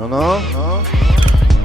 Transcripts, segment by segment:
No, no, no.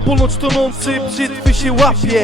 Ponoć tonący brzytwy się łapie.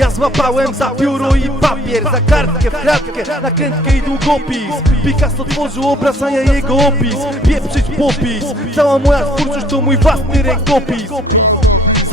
Ja złapałem za pióro i papier Za kartkę, kratkę, nakrętkę i długopis. Picasso tworzył obraz, a ja jego opis. Pieprzyć popis. Cała moja twórczość to mój własny rękopis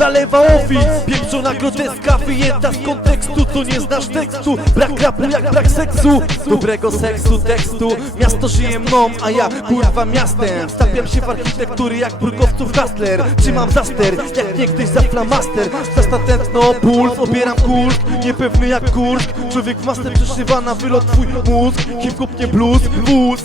Zalewa office Pieprzona groteska wyjęta z kontekstu To nie znasz tekstu. Brak rapu jak brak seksu Dobrego seksu, tekstu. Miasto żyje mną, a ja kurwa miastem. Stawiam się w architektury jak brukowców Hustler Trzymam zaster, jak niegdyś za flamaster. Zasta tętno, puls, obieram kurs Niepewny jak kurs Człowiek master przeszywa na wylot twój mózg. Hip-hop nie blues, wóz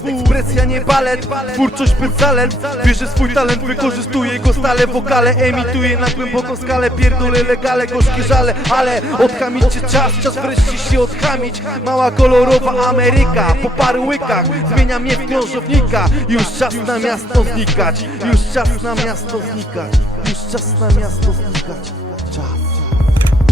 Ekspresja nie balet, twórczość bez zalet Wierzę swój talent, wykorzystuję go stale Wokale emituję na głęboką skalę Pierdolę legale, gorzkie żale Ale odchamicie czas, czas wreszcie się odchamić. Mała kolorowa Ameryka Po paru łykach zmienia mnie w krążownika. Już czas na miasto znikać Już czas na miasto znikać Już czas na miasto znikać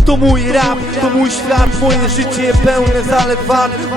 to mój rap, to mój świat, moje życie pełne zalet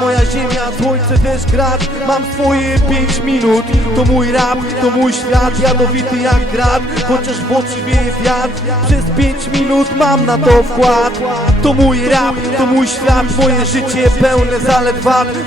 Moja ziemia, słońce, deszcz, grad. Mam swoje pięć minut. To mój rap, to mój świat, jadowity jak grad. Chociaż w oczy wieje wiatr. Przez pięć minut mam na to wkład. To mój rap, to mój świat, moje życie pełne zalet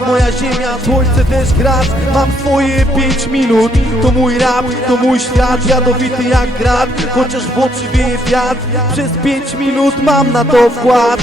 Moja ziemia, słońce, deszcz, grad. Mam swoje pięć minut. To mój rap, to mój świat, jadowity jak grad. Chociaż w oczy wieje wiatr. Przez pięć minut mam na to wkład.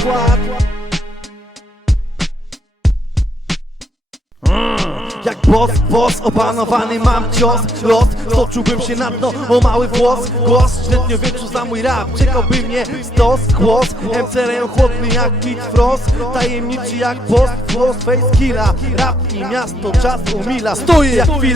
Jak boss, boss, opanowany mam cios. Los, stoczyłbym się na dno o mały włos. Głos, średniowieczu za mój rap. Czekałby mnie stos, głos. MC chłodny jak Pete Frost. Tajemniczy jak post, floss, face killa Rap i miasto, czas umila. Stoję jak chwilę